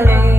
la.